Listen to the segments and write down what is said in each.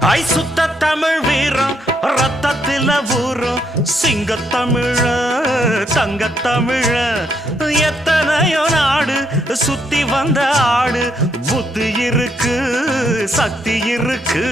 ஐ சுத்த தமிழ் வீரம் ரத்தத்தில ஊரும் சிங்க தமிழ தங்க தமிழ எத்தனையோ நாடு சுத்தி வந்த ஆடு. புத்தி இருக்கு சக்தி இருக்கு.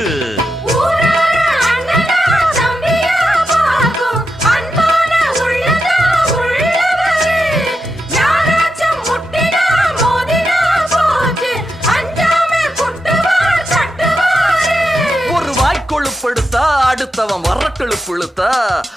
கொழுப்படுத்தா வாய்க்கொழுப்படுத்தா அடுத்தவன் வரட்டெழுப்புழுத்தா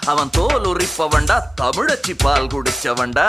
அவன் தோல் உரிப்பவன்டா தமிழச்சி பால் குடிச்சவன்டா.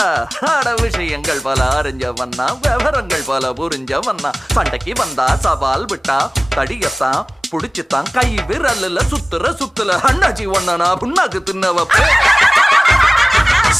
அட விஷயங்கள் பல அறிஞ்சவன்னா விவரங்கள் பல புரிஞ்சவன்னா. சண்டைக்கு வந்தா சவால் விட்டா தடியத்தான் புடிச்சுத்தான் கை விரல்ல சுத்துற சுத்துல. அண்ணாச்சி ஒண்ணனா புண்ணாக்கு தின்னவ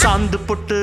சாந்து பொட்டு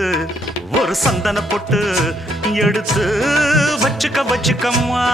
ஒரு சந்தன பொட்டு எடுத்து வச்சுக்க வச்சுக்கம்மா